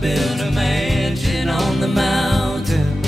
built a mansion on the mountain.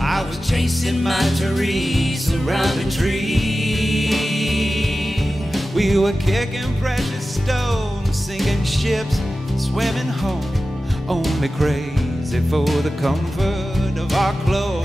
I was chasing my Teresa the tree. We were kicking precious stones, sinking ships, swimming home. Only crazy for the comfort of our clothes.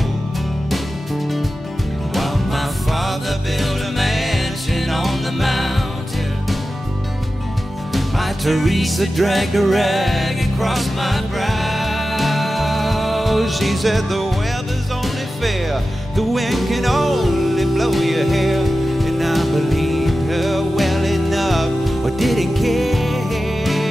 Teresa dragged a rag across my brow. She said the weather's only fair, the wind can only blow your hair. And I believed her well enough, or didn't care.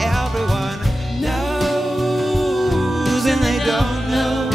Everyone knows, and they don't know.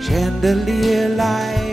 Chandelier light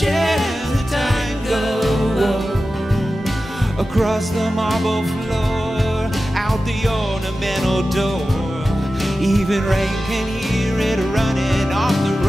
the time go across the marble floor, out the ornamental door. Even rain can hear it running off the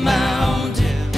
mountain.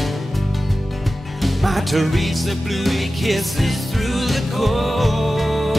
My Teresa blew kisses through the cold.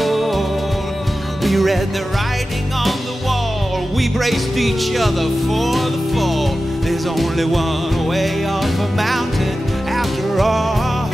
We read the writing on the wall. We braced each other for the fall. There's only one way off a mountain after all.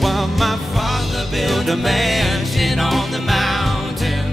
While my father built a mansion on the mountain.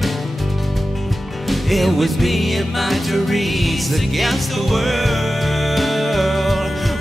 It was me and my Teresa against the world.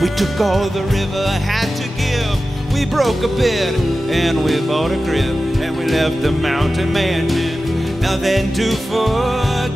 We took all the river had to give. We broke a bed and we bought a crib and we left the mountain mansion. Nothing to forget.